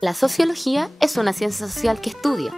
La sociología es una ciencia social que estudia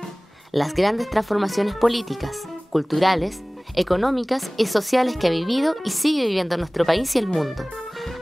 las grandes transformaciones políticas, culturales, económicas y sociales que ha vivido y sigue viviendo nuestro país y el mundo,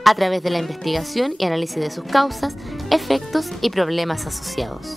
a través de la investigación y análisis de sus causas, efectos y problemas asociados.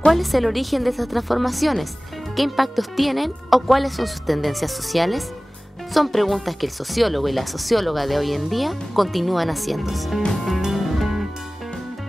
¿Cuál es el origen de estas transformaciones? ¿Qué impactos tienen o cuáles son sus tendencias sociales? Son preguntas que el sociólogo y la socióloga de hoy en día continúan haciéndose.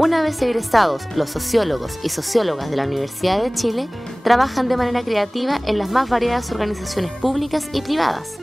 Una vez egresados, los sociólogos y sociólogas de la Universidad de Chile trabajan de manera creativa en las más variadas organizaciones públicas y privadas,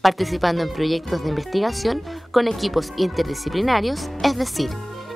participando en proyectos de investigación con equipos interdisciplinarios, es decir,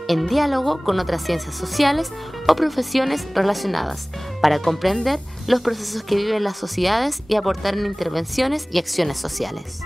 en diálogo con otras ciencias sociales o profesiones relacionadas, para comprender los procesos que viven las sociedades y aportar en intervenciones y acciones sociales.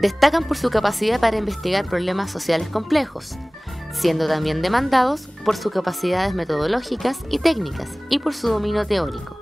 Destacan por su capacidad para investigar problemas sociales complejos, siendo también demandados por sus capacidades metodológicas y técnicas y por su dominio teórico,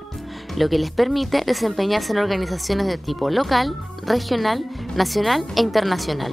lo que les permite desempeñarse en organizaciones de tipo local, regional, nacional e internacional.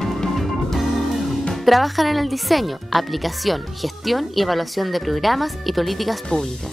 Trabajan en el diseño, aplicación, gestión y evaluación de programas y políticas públicas.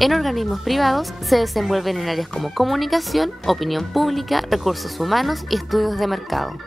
En organismos privados se desenvuelven en áreas como comunicación, opinión pública, recursos humanos y estudios de mercado.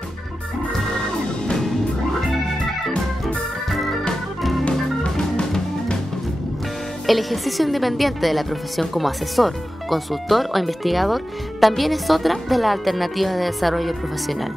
El ejercicio independiente de la profesión como asesor, consultor o investigador también es otra de las alternativas de desarrollo profesional.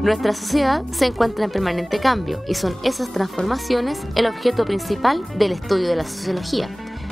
Nuestra sociedad se encuentra en permanente cambio y son esas transformaciones el objeto principal del estudio de la sociología,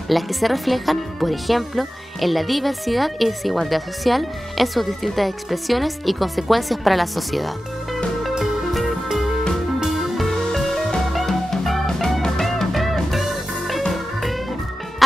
las que se reflejan, por ejemplo, en la diversidad y desigualdad social en sus distintas expresiones y consecuencias para la sociedad.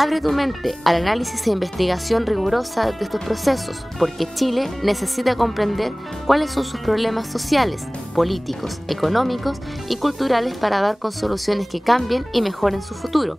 Abre tu mente al análisis e investigación rigurosa de estos procesos, porque Chile necesita comprender cuáles son sus problemas sociales, políticos, económicos y culturales para dar con soluciones que cambien y mejoren su futuro,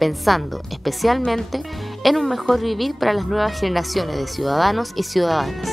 pensando especialmente en un mejor vivir para las nuevas generaciones de ciudadanos y ciudadanas.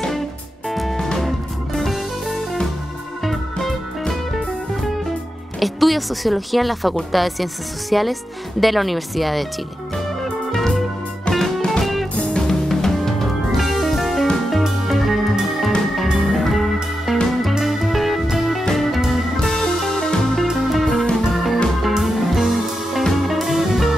Estudia Sociología en la Facultad de Ciencias Sociales de la Universidad de Chile.